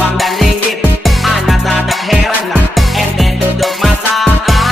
uang dan ringgit Anak tak heran lah Ente duduk masa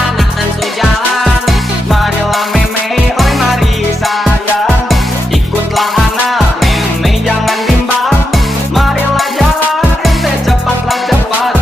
anak tentu jalan. Marilah meme, oi mari sayang. Ikutlah anak, meme jangan bimbang. Marilah jalan, ente cepatlah cepat.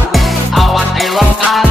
Awas elong anak